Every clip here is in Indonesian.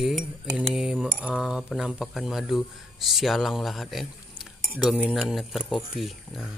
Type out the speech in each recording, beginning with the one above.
Oke, ini uh, penampakan madu sialang lahat ya. Dominan nektar kopi. Nah.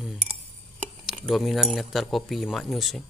Hmm. Dominan nektar kopi maknyus ya.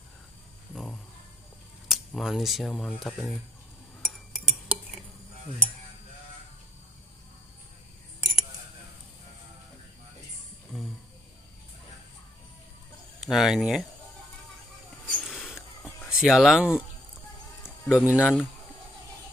Oh. Manisnya mantap ini. Hmm. Hmm. Nah, ini ya. Sialang dominan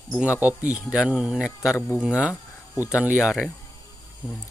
bunga kopi dan nektar bunga hutan liar ya. Hmm.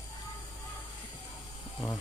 Nah.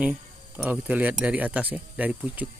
Nih, kalau kita lihat dari atas ya, dari pucuk.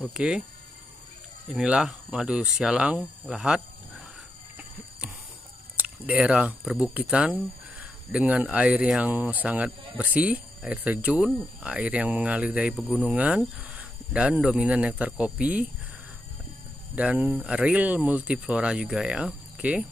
Oke. Inilah madu sialang lahat. Daerah perbukitan dengan air yang sangat bersih, air terjun, air yang mengalir dari pegunungan dan dominan nektar kopi dan real multiflora juga ya. Oke.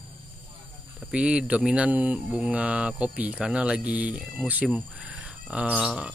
Tapi dominan bunga kopi karena lagi musim uh,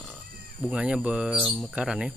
bunganya bermekaran ya.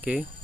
Oke.